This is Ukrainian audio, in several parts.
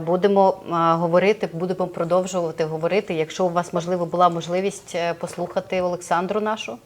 Будемо говорити, будемо продовжувати говорити. Якщо у вас можливо була можливість е, послухати Олександру нашу.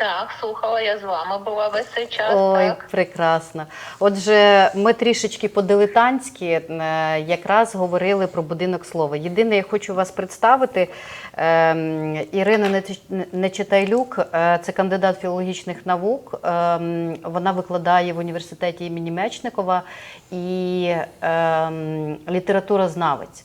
Так, слухала, я з вами була весь цей час. Ой, так. прекрасно. Отже, ми трішечки по-дилетантськи е, якраз говорили про будинок слова. Єдине, я хочу вас представити. ем, Ірина Неч- Нечитайлюк, е, це кандидат філологічних наук. ем, Вона викладає в університеті імені Мечникова і ем, літературознавець.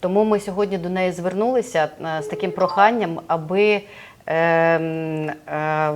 Тому ми сьогодні до неї звернулися е, з таким проханням, аби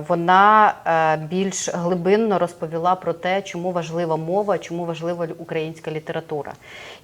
вона е, більш глибинно розповіла про те, чому важлива мова, чому важлива українська література.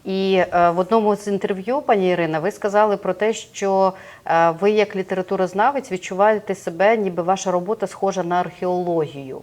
І е, в одному з інтерв'ю, пані Ірина, ви сказали про те, що е, ви, як літературознавець, відчуваєте себе, ніби ваша робота схожа на археологію.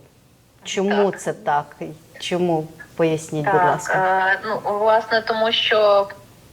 Чому Так. це так? Чому? Поясніть, будь ласка. е, ну власне, тому що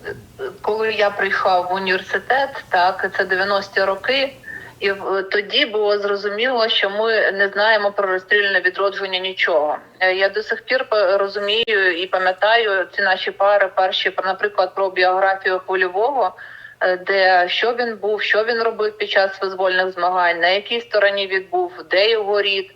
е, коли я прийшла в університет, так це 90-ті роки, і тоді було зрозуміло, що ми не знаємо про розстрільне відродження нічого. Е, Я до сих пір розумію і пам'ятаю ці наші пари, перші про, наприклад, про біографію хвильового. е, Де що він був, що він робив під час визвольних змагань, на якій стороні він був, де його рід.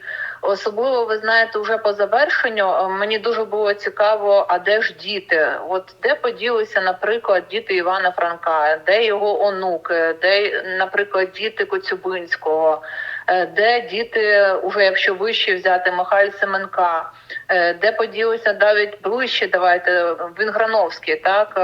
Особливо, ви знаєте, вже по завершенню е, мені дуже було цікаво, а де ж діти? От де поділися, наприклад, діти Івана Франка, де його онуки, де, наприклад, діти Коцюбинського, е, де діти, уже якщо вище взяти Михайль Семенка, е, де поділися навіть ближче, давайте Вінграновський, так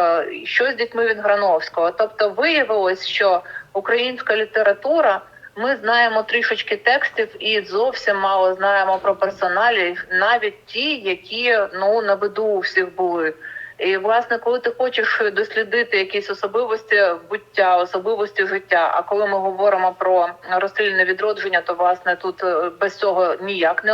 що з дітьми Вінграновського? Тобто виявилось, що українська література. Ми знаємо трішечки текстів і зовсім мало знаємо про персоналів, навіть ті, які ну на виду у всіх були. І власне, коли ти хочеш дослідити якісь особливості буття, особливості життя. А коли ми говоримо про розстрільне відродження, то власне тут е, без цього ніяк не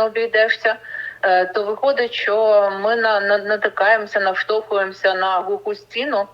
обійдешся. Е, То виходить, що ми на, на натикаємося, навштовхуємося на глуху стіну.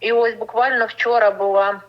І ось буквально вчора була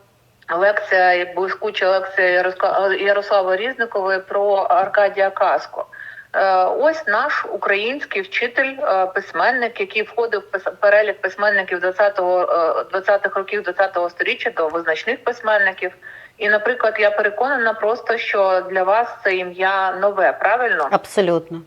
лекція, блискуча лекція Ярослава Різникової про Аркадія Каско. Е, Ось наш український вчитель, е, письменник, який входив в перелік письменників 20-го, е, 20-х років 20-го сторіччя до визначних письменників. І, наприклад, я переконана просто, що для вас це ім'я нове, правильно? Абсолютно.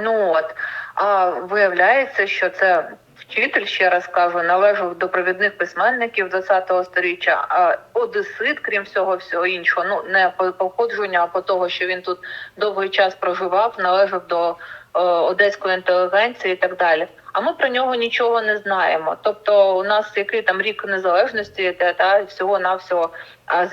Ну от а виявляється, що це вчитель, ще раз кажу, належав до провідних письменників 20-го сторіччя. А Одесит, крім всього всього іншого, ну не по походженню, а по того, що він тут довгий час проживав, належав до е, одеської інтелігенції і так далі. А ми про нього нічого не знаємо. Тобто, у нас який там рік незалежності, та, та всього навсього, а з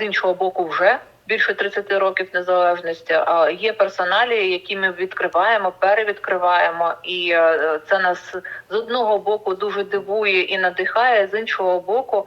іншого боку, вже більше 30 років незалежності. А є персоналі, які ми відкриваємо, перевідкриваємо, і е, це нас з одного боку дуже дивує і надихає, з іншого боку,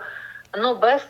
ну без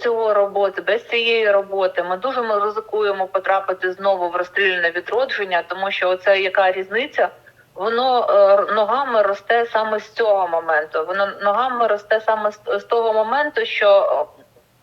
цього роботи, без цієї роботи ми дуже ми ризикуємо потрапити знову в розстрільне відродження, тому що оце яка різниця. Воно е, ногами росте саме з цього моменту. Воно ногами росте саме з того моменту, що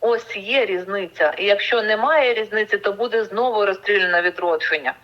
ось є різниця. І якщо немає різниці, то буде знову розстріляне відродження,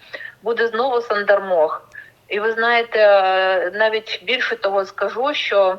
буде знову Сандармох. І ви знаєте, е, навіть більше того скажу, що,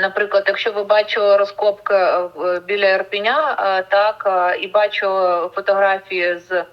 наприклад, якщо ви бачили розкопки е, в- біля Ірпіня, е, так е, і бачили фотографії з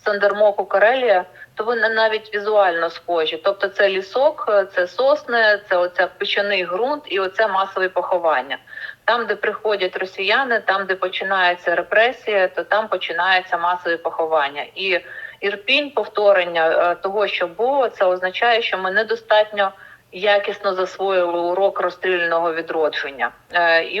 Сандармоху Карелія, то вони навіть візуально схожі. Тобто це лісок, це сосни, це оце печаний ґрунт і оце масові поховання. Там, де приходять росіяни, там, де починається репресія, то там починається масові поховання. І ірпінь, повторення е, того, що було, це означає, що ми недостатньо якісно засвоїли урок розстрільного відродження. Е, І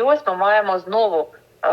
ось ми маємо знову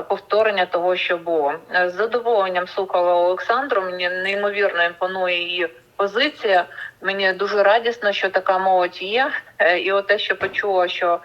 повторення того, що було. Е, З задоволенням слухала Олександру. Мені неймовірно імпонує її позиція. Мені дуже радісно, що така молодь є. Е, І от те, що почула, що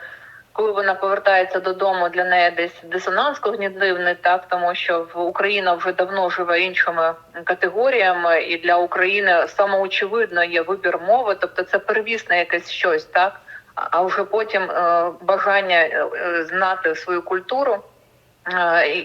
коли вона повертається додому, для неї десь дисонанс когнітивний, так тому що Україна вже давно живе іншими категоріями, і для України самоочевидно є вибір мови, тобто це первісне якесь щось, так а вже потім е, бажання е, е, знати свою культуру.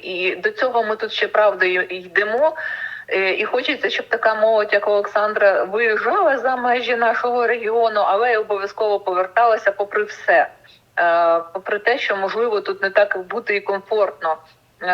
І, до цього ми тут ще правда йдемо. Е, І хочеться, щоб така молодь, як Олександра, виїжджала за межі нашого регіону, але й обов'язково поверталася попри все. Е, Попри те, що можливо тут не так бути і комфортно, е,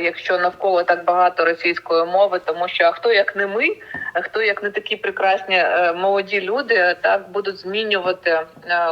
якщо навколо так багато російської мови, тому що а хто як не ми, а хто як не такі прекрасні молоді люди, так будуть змінювати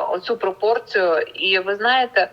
оцю пропорцію. І ви знаєте.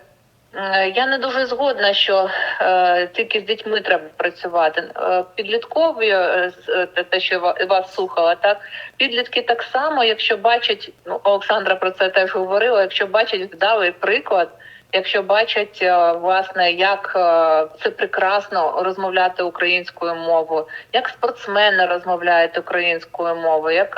Е, Я не дуже згодна, що е, тільки з дітьми треба працювати. Е, підліткові, е, е, те- що ва- вас слухала, так підлітки так само, якщо бачать, ну Олександра про це теж говорила. Якщо бачать вдалий приклад, якщо бачать е, власне, як е, це прекрасно розмовляти українською мовою, як спортсмени розмовляють українською мовою, як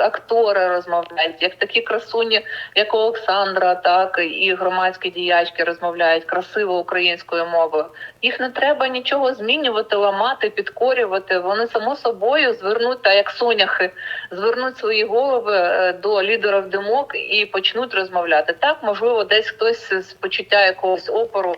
актори розмовляють, як такі красуні як Олександра, так і громадські діячки розмовляють красиво українською мовою. Їх не треба нічого змінювати, ламати, підкорювати. Вони само собою звернуть, та як соняхи, звернуть свої голови е, до лідерів думок і почнуть розмовляти. Так, можливо, десь хтось з почуття якогось опору.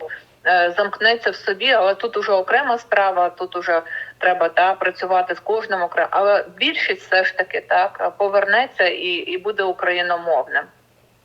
е, Замкнеться в собі, але тут уже окрема справа. Тут уже треба та працювати з кожним окремо. Але більшість все ж таки так повернеться і, і буде україномовним.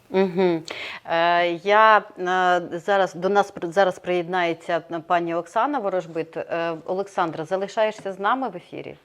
Угу. Е, я е, зараз до нас зараз приєднається пані Оксана Ворожбит. Е, Олександра, залишаєшся з нами в ефірі?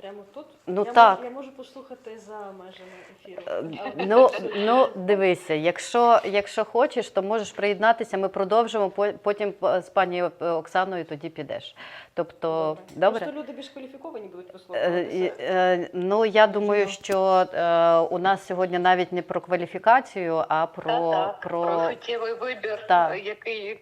Прямо тут? Ну, я так. Можу, я можу послухати за межами ефіру. Е, Ну, ну дивися, якщо, якщо хочеш, то можеш приєднатися. Ми продовжимо. Потім е, з пані Оксаною тоді підеш. Тобто, добре? Просто люди більш кваліфіковані будуть Е, послухатися. е, Ну, я думаю, що е, у нас сьогодні навіть не про кваліфікацію, а про, Так, про... про життєвий вибір, Так. який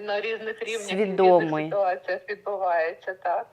на різних рівнях Свідомий. різних ситуаціях відбувається. Так.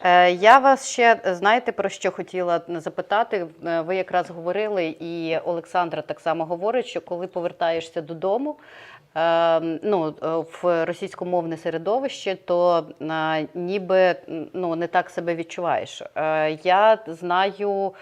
Е, Я вас ще знаєте про що хотіла запитати. Е, Ви якраз говорили, і Олександра так само говорить, що коли повертаєшся додому. Е, Ну, е, в російськомовне середовище, то е, ніби ну, не так себе відчуваєш. Е, Я знаю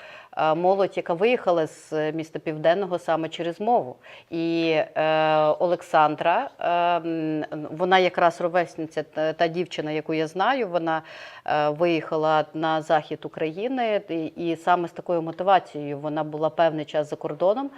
молодь, яка виїхала з міста Південного саме через мову. І е, Олександра, е, вона якраз ровесниця, та, та дівчина, яку я знаю, вона е, виїхала на захід України, і, і саме з такою мотивацією вона була певний час за кордоном.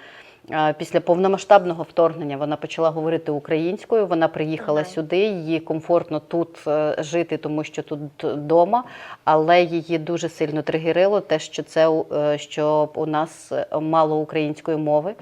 Після повномасштабного вторгнення вона почала говорити українською. Вона приїхала Ага. сюди. Їй комфортно тут е, жити, тому що тут вдома. Але її дуже сильно тригерило те, що це е, що у нас мало української мови.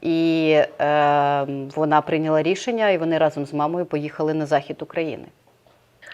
І е, вона прийняла рішення, і вони разом з мамою поїхали на захід України.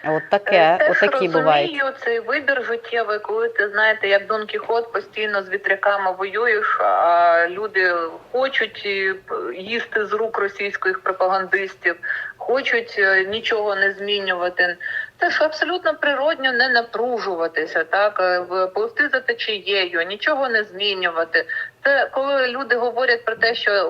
От таке, Е, Теж отакі розумію бувають. цей вибір життєвий, коли ти знаєте, як Дон Кіхот постійно з вітряками воюєш, а люди хочуть е, їсти з рук російських пропагандистів, хочуть е, нічого не змінювати. Це ж абсолютно природньо не напружуватися, так пливти за течією, нічого не змінювати. Це коли люди говорять про те, що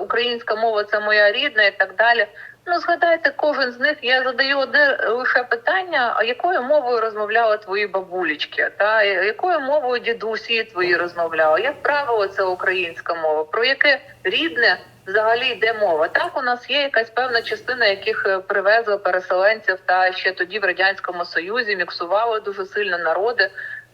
українська мова це моя рідна і так далі. Ну, згадайте, кожен з них. Я задаю одне лише питання: а якою мовою розмовляли твої бабулечки? Та якою мовою дідусі твої розмовляли? Як правило, це українська мова. Про яке рідне взагалі йде мова? Так, у нас є якась певна частина, яких е, привезли переселенців, та ще тоді в радянському союзі міксували дуже сильно народи,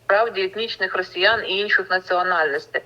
справді етнічних росіян і інших національностей.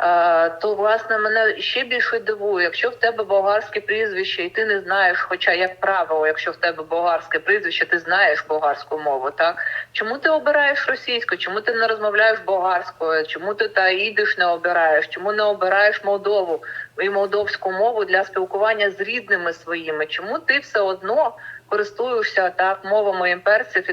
Е, то власне мене ще більше дивує, якщо в тебе болгарське прізвище, і ти не знаєш, хоча як правило, якщо в тебе болгарське прізвище, ти знаєш болгарську мову, так чому ти обираєш російську? Чому ти не розмовляєш болгарською? Чому ти та ідиш не обираєш? Чому не обираєш Молдову і молдовську мову для спілкування з рідними своїми? Чому ти все одно користуєшся так мовами імперців і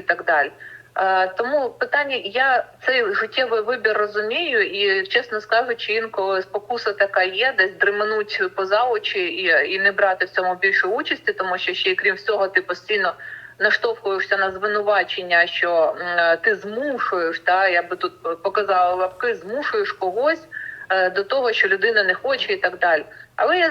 так далі? Е, Тому питання, я цей життєвий вибір розумію, і чесно скажучи, інколи спокуса така є, десь дременуть поза очі і, і не брати в цьому більше участі, тому що ще крім всього, ти постійно наштовхуєшся на звинувачення, що ти змушуєш, та я би тут показала лапки, змушуєш когось е, до того, що людина не хоче, і так далі. Але я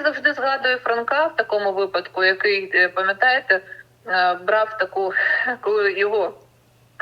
завжди згадую Франка в такому випадку, який е, пам'ятаєте, брав таку, коли його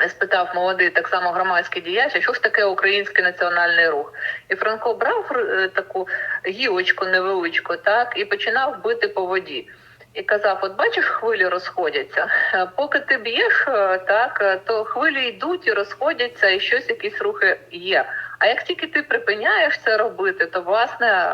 спитав молодий так само громадський діяч, що ж таке український національний рух? І Франко брав е, таку гілочку невеличку, так і починав бити по воді. І казав: от бачиш, хвилі розходяться. Е, Поки ти б'єш, е, так то хвилі йдуть і розходяться, і щось якісь рухи є. А як тільки ти припиняєш це робити, то власне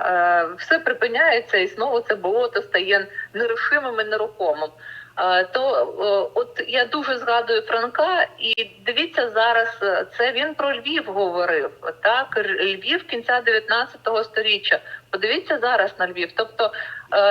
все припиняється і знову це болото стає нерушимим і нерухомим. Е, То е, от я дуже згадую Франка, і дивіться зараз, е, це він про Львів говорив. Так, Львів кінця 19 століття. Подивіться зараз на Львів. Тобто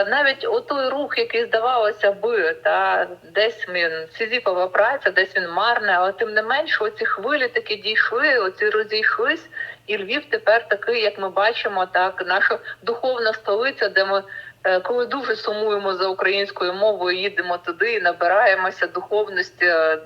навіть отой рух, який здавалося би, та десь він сізіфова праця, десь він марне, але тим не менш, оці хвилі таки дійшли, оці розійшлись, і Львів тепер такий, як ми бачимо, так наша духовна столиця, де ми. Е, Коли дуже сумуємо за українською мовою, їдемо туди набираємося духовності, е,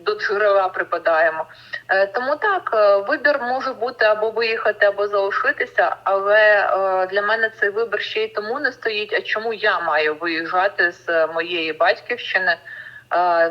до джерела припадаємо. Е, Тому так, вибір може бути або виїхати, або залишитися, але для мене цей вибір ще й тому не стоїть. А чому я маю виїжджати з моєї батьківщини?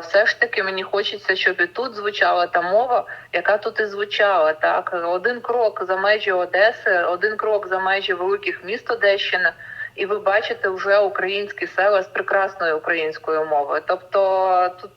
Все ж таки мені хочеться, щоб і тут звучала та мова, яка тут і звучала. Так, один крок за межі Одеси, один крок за межі великих міст Одещини. І ви бачите вже українські села з прекрасною українською мовою. Тобто тут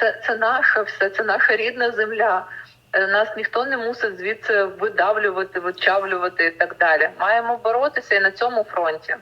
це, це наше все, це наша рідна земля. Е, Нас ніхто не мусить звідси видавлювати, вичавлювати і так далі. Маємо боротися і на цьому фронті.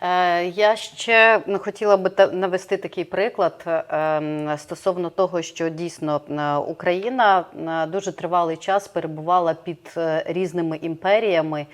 Е, Я ще хотіла би навести такий приклад е, стосовно того, що дійсно Україна дуже тривалий час перебувала під різними імперіями,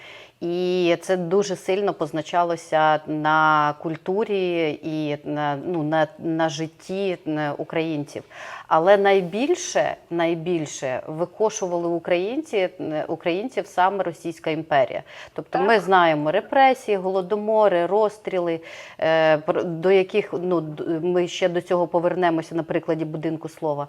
і це дуже сильно позначалося на культурі і на, ну, на, на житті українців. Але найбільше, найбільше викошували українці, українців саме Російська імперія. Тобто ми знаємо репресії, голодомори, розстріли, е, до яких ну, ми ще до цього повернемося на прикладі будинку слова.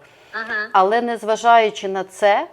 Угу. Але незважаючи на це,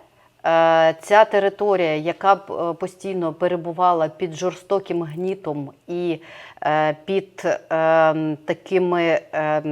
ця територія, яка б е, постійно перебувала під жорстоким гнітом і е, під е, такими е,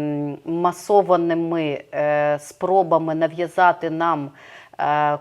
масованими е, спробами нав'язати нам е,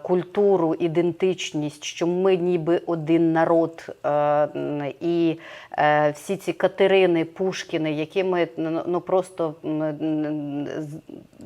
культуру, ідентичність, що ми ніби один народ, е, і е, всі ці Катерини, Пушкіни, якими ну, ну, просто м, з-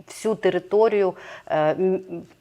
всю територію, е,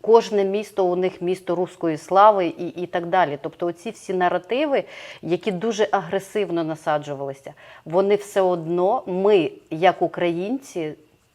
кожне місто у них місто руської слави і, і так далі. Тобто, оці всі наративи, які дуже агресивно насаджувалися, вони все одно, ми, як українці,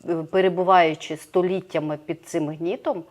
е, перебуваючи століттями під цим гнітом,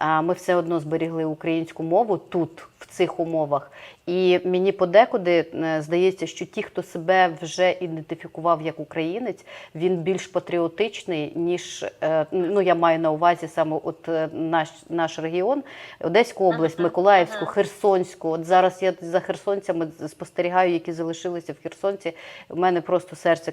ми все одно зберігли українську мову тут, в цих умовах. І мені подекуди е, здається, що ті, хто себе вже ідентифікував як українець, він більш патріотичний, ніж е, ну я маю на увазі саме от е, наш, наш регіон, Одеську область, Миколаївську. Херсонську. От зараз я за херсонцями спостерігаю, які залишилися в Херсонці. У мене просто серце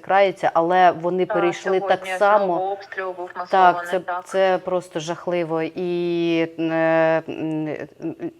крається, але вони перейшли так само. обстріл був масований. Так, це, це просто жахливо. І е,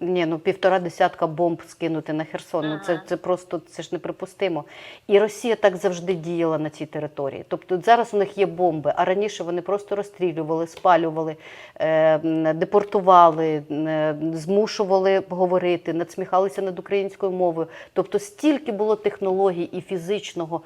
ні, ну, півтора десятка бомб скинути на Херсон. Ну, це, це просто це ж неприпустимо. І Росія так завжди діяла на цій території. Тобто зараз у них є бомби, а раніше вони просто розстрілювали, спалювали, е, депортували, е, змушували говорити, надсміхалися над українською мовою. Тобто стільки було технологій і фізичного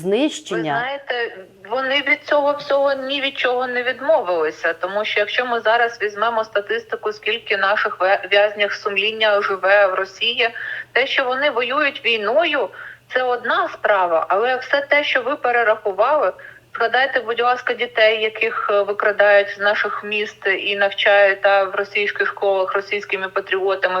Ви знаєте, вони від цього всього ні від чого не відмовилися. Тому що якщо ми зараз візьмемо статистику, скільки наших в'язнів сумління живе в Росії, те, що вони воюють війною, це одна справа, але все те, що ви перерахували. Згадайте, будь ласка, дітей, яких е, викрадають з наших міст і навчають та в російських школах російськими патріотами,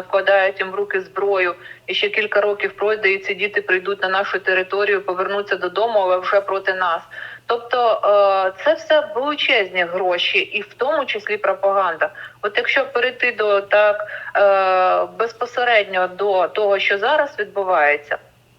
вкладають їм в руки зброю. І ще кілька років пройде, і ці діти прийдуть на нашу територію, повернуться додому, але вже проти нас. Тобто е, це все величезні гроші, і в тому числі пропаганда. От якщо перейти до так е, безпосередньо до того, що зараз відбувається,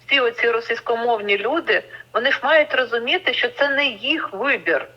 всі оці російськомовні люди, вони ж мають розуміти, що це не їх вибір.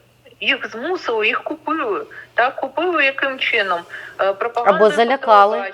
Їх змусили, їх купили. Так купили яким чином? Е, Пропагандою по залякали,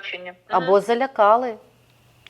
Або залякали.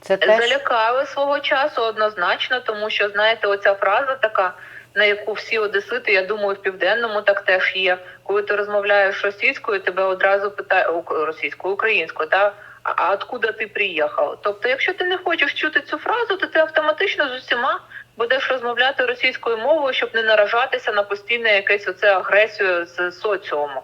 Це теж Залякали свого часу однозначно, тому що знаєте, оця фраза така, на яку всі одесити, я думаю, в південному так теж є. Коли ти розмовляєш російською, тебе одразу питають російською, українською, та а откуда ти приїхав? Тобто, якщо ти не хочеш чути цю фразу, то ти автоматично з усіма будеш розмовляти російською мовою, щоб не наражатися на постійне якесь оце агресію з соціуму.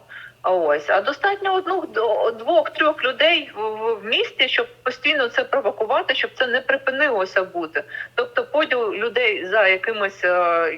А Ось, а достатньо одну до- двох-трьох людей в, в- в місті, щоб постійно це провокувати, щоб це не припинилося бути. Тобто поділ людей за якимись, е,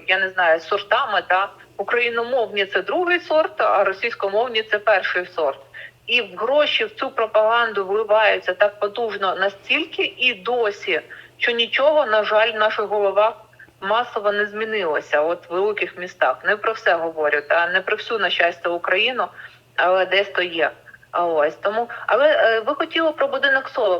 я не знаю, сортами, та україномовні це другий сорт, а російськомовні це перший сорт. І в гроші в цю пропаганду вливаються так потужно настільки і досі, що нічого, на жаль, в наших головах масово не змінилося. От в великих містах. Не про все говорю, та не про всю на щастя Україну, але десь то є. А ось тому, але е, ви хотіли про будинок слова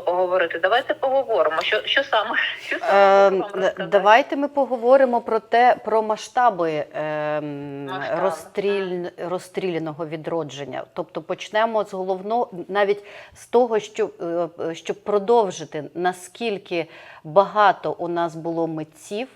поговорити. Давайте поговоримо. Що що саме що Е, саме розказати? давайте ми поговоримо про те, про масштаби ем, Масштаби, розстріль, розстріляного відродження. Тобто почнемо з головного, навіть з того, щоб, е, щоб продовжити, наскільки багато у нас було митців.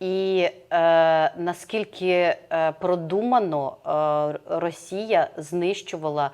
І е, наскільки е, продумано е, Росія знищувала е,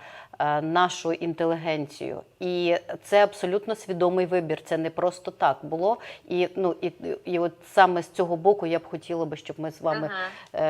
нашу інтелігенцію, і це абсолютно свідомий вибір. Це не просто так було. І ну і, і от саме з цього боку я б хотіла би, щоб ми з вами Мгм.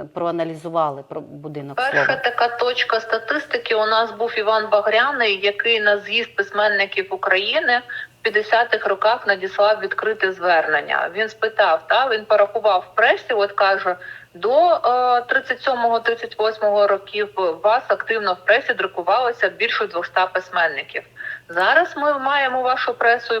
е, проаналізували про будинок Перша слова. така точка статистики у нас був Іван Багряний, який на з'їзд письменників України 50-х роках надіслав відкрите звернення. Він спитав, та він порахував в пресі. От каже, до е, 37-38 років у вас активно в пресі друкувалося більше 200 письменників. Зараз ми маємо вашу пресу і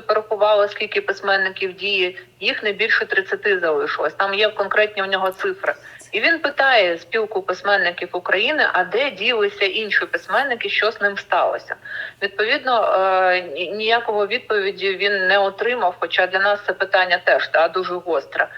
порахували, скільки письменників діє. Їх не більше 30 залишилось. Там є конкретні в нього цифри. І він питає спілку письменників України, а де ділися інші письменники, що з ним сталося. Відповідно, е, ніякого відповіді він не отримав. Хоча для нас це питання теж та, дуже гостре.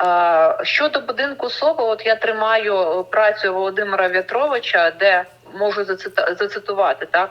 Е, Щодо будинку Сова, от я тримаю працю Володимира В'ятровича, де можу зацитувати так.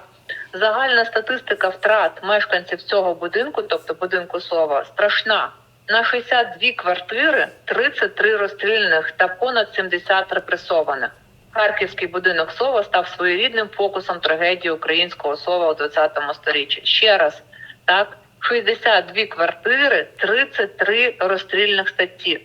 Загальна статистика втрат мешканців цього будинку, тобто будинку Сова, страшна. На 62 квартири 33 розстріляних та понад 70 репресованих. Харківський будинок Сова став своєрідним фокусом трагедії українського Сова у 20 сторіччі. Ще раз, так, 62 квартири, 33 розстрільних статті.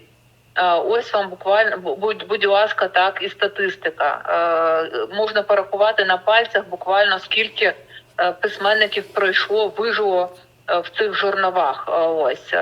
Е, Ось вам буквально бу- будь, будь ласка, так і статистика. Е, Можна порахувати на пальцях буквально скільки е, письменників пройшло, вижило в цих журналах. Е, Ось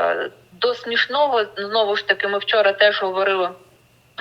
до смішного знову ж таки. Ми вчора теж говорили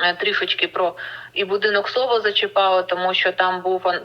е, трішечки про і будинок Сово зачіпало, тому що там був е,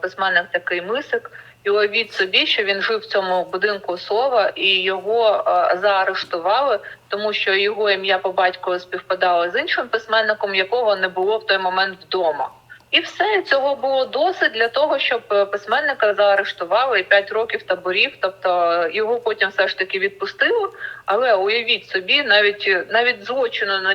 письменник такий мисик. І уявіть собі, що він жив в цьому будинку Сова, і його е, заарештували, тому що його ім'я по батькові співпадало з іншим письменником, якого не було в той момент вдома. І все цього було досить для того, щоб е, письменника заарештували і 5 років таборів. Тобто е, його потім все ж таки відпустили. Але уявіть собі, навіть е, навіть злочину на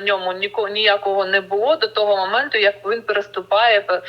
ньому ніко- ніякого не було до того моменту, як він переступає пе-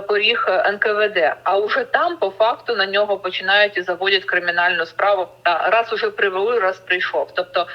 поріг НКВД. А уже там по факту на нього починають і заводять кримінальну справу. Та раз уже привели, раз прийшов. Тобто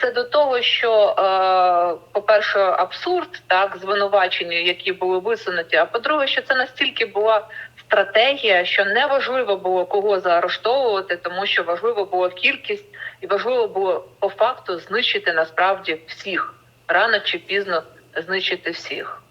це до того, що е, по-перше, абсурд, так звинувачення, які були висунуті. А по-друге, що це настільки була стратегія, що не важливо було кого заарештовувати, тому що важливо було кількість, і важливо було по факту знищити насправді всіх рано чи пізно знищити всіх.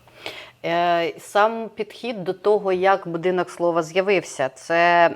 Е, Сам підхід до того, як будинок слова з'явився, це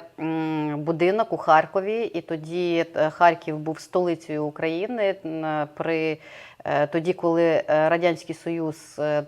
будинок у Харкові, і тоді е, Харків був столицею України при тоді, коли е, радянський союз е,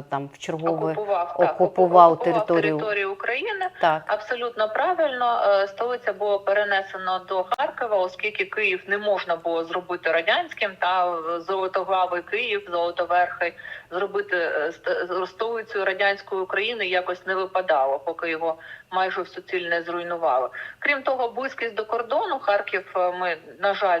там в чергове Окупував, так, окупував окупував територію. територію України. так. Абсолютно правильно. Е, Столиця було перенесено до Харкова, оскільки Київ не можна було зробити радянським, та е, золотоглавий Київ, золотоверхий, зробити е, ст- столицею радянської України якось не випадало, поки його майже всуціль не зруйнували. Крім того, близькість до кордону Харків. е, Ми на жаль,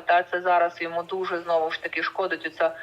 та це зараз йому дуже знову ж таки шкодить оця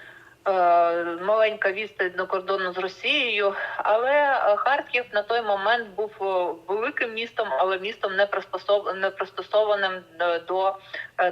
е, маленька відстань до кордону з Росією, але е, Харків на той момент був е, великим містом, але містом не пристосов- не пристосованим до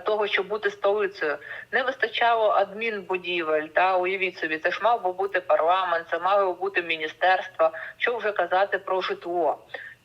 того, щоб бути столицею. Не вистачало адмінбудівель. Та уявіть собі, це ж мав би бути парламент, це мало би бути міністерство. Що вже казати про житло?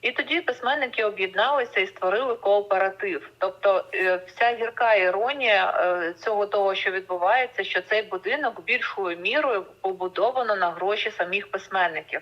І тоді письменники об'єдналися і створили кооператив. Тобто, е, вся гірка іронія е, цього того, що відбувається, що цей будинок більшою мірою побудовано на гроші самих письменників.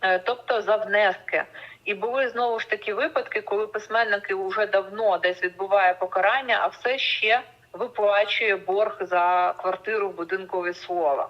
е, тобто за внески. І були знову ж таки випадки, коли письменники вже давно десь відбуває покарання, а все ще виплачує борг за квартиру в будинку слова.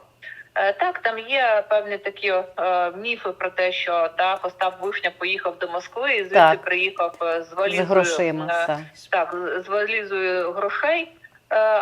Е, Так, там є певні такі е, міфи про те, що так Остап Вишня поїхав до Москви і звідти Так. приїхав е, з З грошима. так. з- валізою грошей,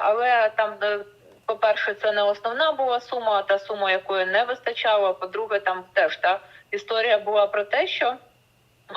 але там, е, по-перше, це не основна була сума, а та сума, якої не вистачало. По-друге, там теж та історія була про те, що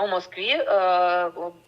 у Москві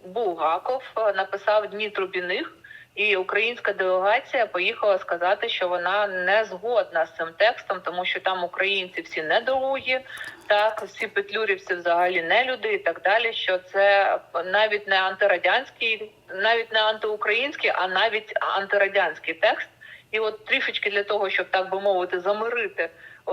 Булгаков написав Дні Трубіних, і українська делегація поїхала сказати, що вона не згодна з цим текстом, тому що там українці всі недолугі, так всі петлюрівці взагалі не люди і так далі. Що це навіть не антирадянський, навіть не антиукраїнський, а навіть антирадянський текст. І от трішечки для того, щоб так би мовити, замирити е,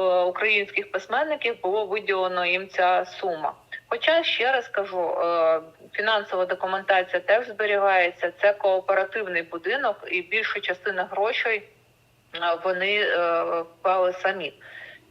українських письменників, було виділено їм ця сума. Хоча ще раз кажу, е, фінансова документація теж зберігається. Це кооперативний будинок, і більша частина грошей е, вони е, вклали самі.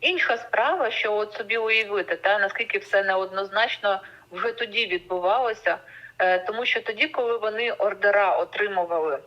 Інша справа, що от собі уявити, та наскільки все неоднозначно вже тоді відбувалося, тому що тоді, коли вони ордера отримували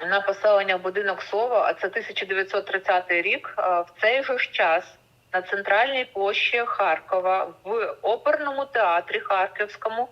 на поселення будинок слова, а це 1930 рік, в цей же ж час на центральній площі Харкова в оперному театрі Харківському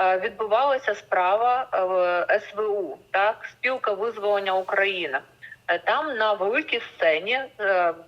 е, відбувалася справа е, в СВУ, так спілка визволення України. Е, Там на великій сцені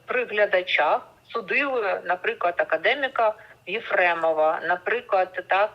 при глядачах судили, наприклад, академіка Єфремова, наприклад, так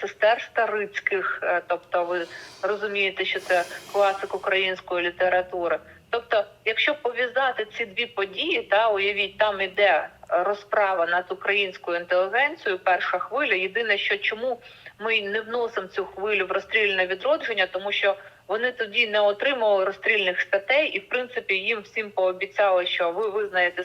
сестер Старицьких, тобто ви розумієте, що це класик української літератури. Тобто, якщо пов'язати ці дві події, та уявіть, там іде розправа над українською інтелігенцією, перша хвиля. Єдине, що чому ми не вносимо цю хвилю в розстрільне відродження, тому що вони тоді не отримували розстрільних статей, і в принципі їм всім пообіцяли, що ви визнаєте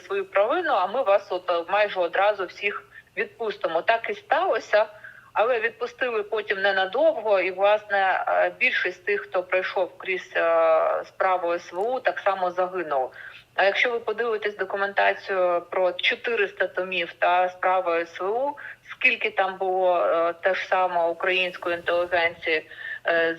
свою провину, а ми вас от е, майже одразу всіх відпустимо. Так і сталося. Але відпустили потім ненадовго, і власне е, більшість тих, хто пройшов крізь е, справу СВУ, так само загинуло. А якщо ви подивитесь документацію про 400 томів та справи СВУ, скільки там було е, теж саме української інтелігенції е,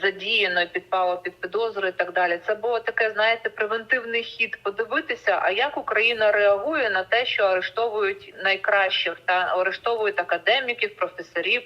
задіяно підпало під підозру і так далі, це було таке, знаєте, превентивний хід подивитися, а як Україна реагує на те, що арештовують найкращих та арештовують академіків, професорів,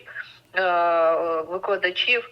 е, викладачів.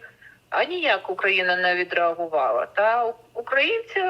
А ніяк Україна не відреагувала. Та українці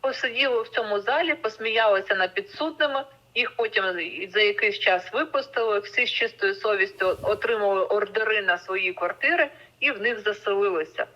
посиділи в цьому залі, посміялися над підсудними. Їх потім за якийсь час випустили. Всі з чистою совістю отримали ордери на свої квартири і в них заселилися.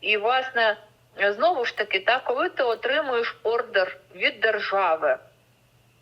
І власне знову ж таки, та коли ти отримуєш ордер від держави,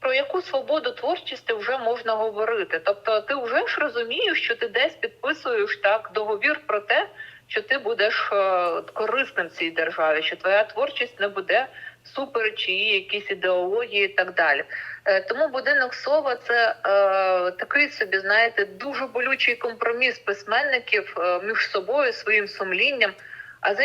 про яку свободу творчості вже можна говорити? Тобто, ти вже ж розумієш, що ти десь підписуєш так договір про те, що ти будеш е, корисним цій державі, що твоя творчість не буде супереч її якісь ідеології і так далі. Е, Тому будинок слова це е, такий собі, знаєте, дуже болючий компроміс письменників е, між собою, своїм сумлінням. А з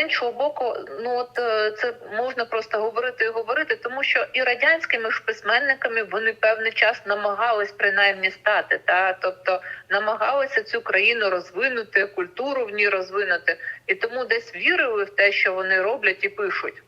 іншого боку, ну от е, це можна просто говорити і говорити, тому що і радянськими ж письменниками вони певний час намагались принаймні стати, та тобто намагалися цю країну розвинути, культуру в ній розвинути, і тому десь вірили в те, що вони роблять і пишуть,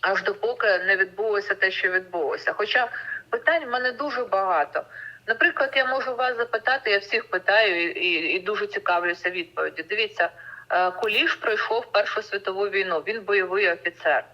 аж допоки не відбулося те, що відбулося. Хоча питань в мене дуже багато. Наприклад, я можу вас запитати, я всіх питаю і, і, і дуже цікавлюся відповіді. Дивіться. Е, Куліш пройшов Першу світову війну. Він бойовий офіцер.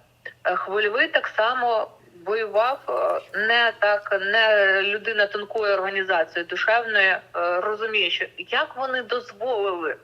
Е, Хвильовий так само воював е, не так, не людина тонкої організації, душевної, розуміє, що як вони дозволили.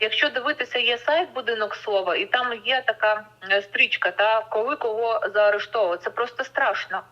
Якщо дивитися, є сайт будинок слова, і там є така е, стрічка, та коли кого заарештовували. Це просто страшно.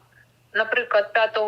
Наприклад, 5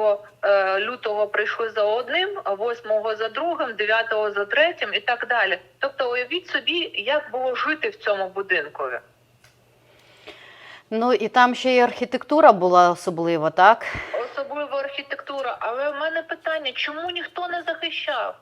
е, лютого прийшли за одним, 8 за другим, 9 за третім і так далі. Тобто, уявіть собі, як було жити в цьому будинкові. Ну і там ще й архітектура була особлива, так? Особливо архітектура. Але в мене питання: чому ніхто не захищав?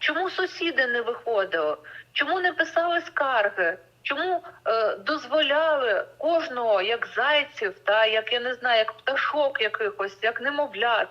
Чому сусіди не виходили? Чому не писали скарги? Чому е, дозволяли кожного як зайців, та як я не знаю, як пташок якихось, як немовлят,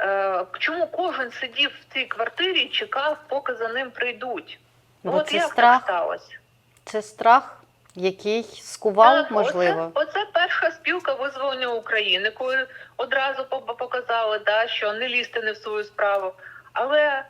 Е, чому кожен сидів в цій квартирі і чекав, поки за ним прийдуть? Бо От це як страх. так сталося? Це страх, який скував, Так, можливо. Оце, оце перша спілка визволення України, коли одразу по- показали, да, що не лізти не в свою справу. Але,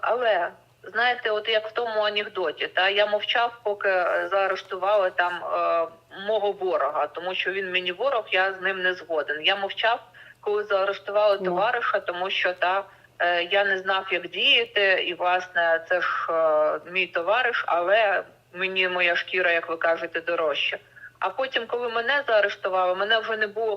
але знаєте, от як в тому анекдоті, та я мовчав, поки е, заарештували там е, мого ворога, тому що він мені ворог, я з ним не згоден. Я мовчав, коли заарештували Ну. товариша, тому що та. е, Я не знав, як діяти, і власне це ж е, мій товариш, але мені моя шкіра, як ви кажете, дорожча. А потім, коли мене заарештували, мене вже не було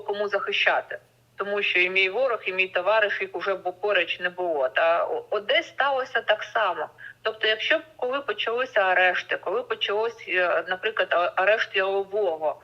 кому захищати, тому що і мій ворог, і мій товариш їх уже поруч не було. Та о- от десь сталося так само. Тобто, якщо коли почалися арешти, коли почалось, е, наприклад, арешт Ялового,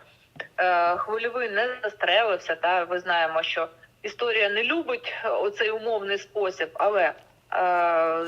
е, хвильовий не застрелився, та ви знаємо, що історія не любить оцей умовний спосіб, але е,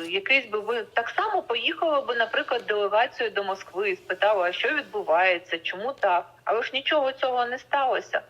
якийсь би ви так само поїхали би, наприклад, делегацією до Москви і спитали, а що відбувається, чому так? Але ж нічого цього не сталося.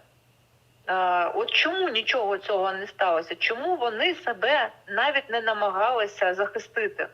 Е, от чому нічого цього не сталося? Чому вони себе навіть не намагалися захистити?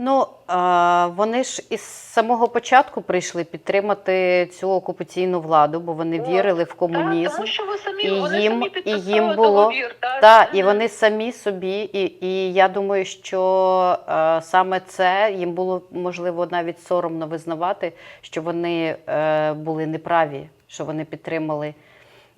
Ну вони ж із самого початку прийшли підтримати цю окупаційну владу, бо вони От, вірили в комунізм. тому що ви самі І вони їм- самі і їм було- договір. Та, Так, і вони самі собі, і, і я думаю, що е, саме це їм було можливо навіть соромно визнавати, що вони е, були неправі, що вони підтримали.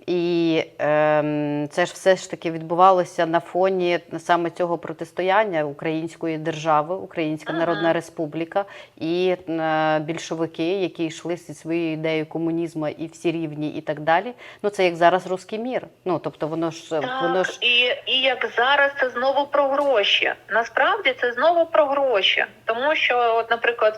І ем, це ж все ж таки відбувалося на фоні саме цього протистояння української держави, Українська Ага. Народна Республіка і е, більшовики, які йшли зі своєю ідеєю комунізму і всі рівні, і так далі. Ну це як зараз русський мір. Ну тобто воно ж Так, воно ж і, і як зараз це знову про гроші. Насправді це знову про гроші, тому що, от, наприклад,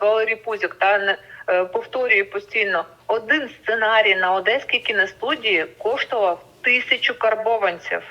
Валерій Пузік та е, повторює постійно один сценарій на одеській кіностудії коштував тисячу карбованців.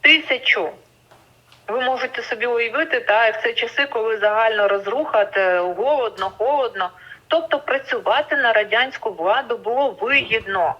Тисячу. Ви можете собі уявити, та і в ці часи, коли загально розруха, те голодно, холодно. Тобто працювати на радянську владу було вигідно.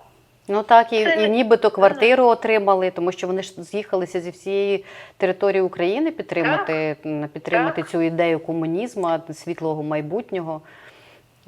Ну так, і, Це і нібито квартиру отримали, тому що вони ж з'їхалися зі всієї території України підтримати, м, підтримати Так. цю ідею комунізму, світлого майбутнього.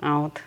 От.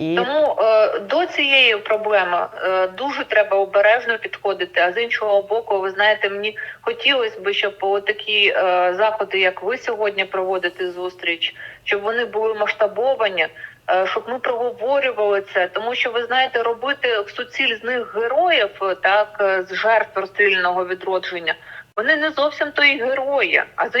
І Тому е, до цієї проблеми е, дуже треба обережно підходити. А з іншого боку, ви знаєте, мені хотілося б, щоб такі е, заходи, як ви сьогодні проводите зустріч, щоб вони були масштабовані, е, щоб ми проговорювали це. Тому що ви знаєте, робити в суціль з них героїв, е, так е, з жертв розстрільного відродження. Вони не зовсім то і герої, а з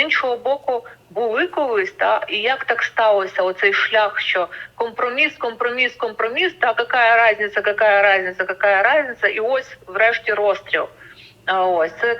іншого боку, були колись, та і як так сталося? Оцей шлях, що компроміс, компроміс, компроміс, та какая разниця, какая разниця, какая разниця, і ось врешті розстріл. А Ось це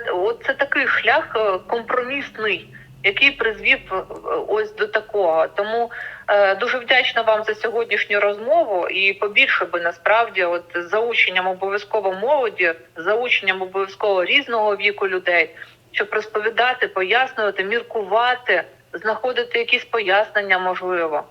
це такий шлях е, компромісний, який призвів е, ось до такого. Тому е, дуже вдячна вам за сьогоднішню розмову і побільше би насправді, от з заученням обов'язково молоді, з заученням обов'язково різного віку людей, щоб розповідати, пояснювати, міркувати, знаходити якісь пояснення можливо.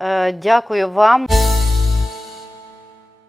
е, дякую вам.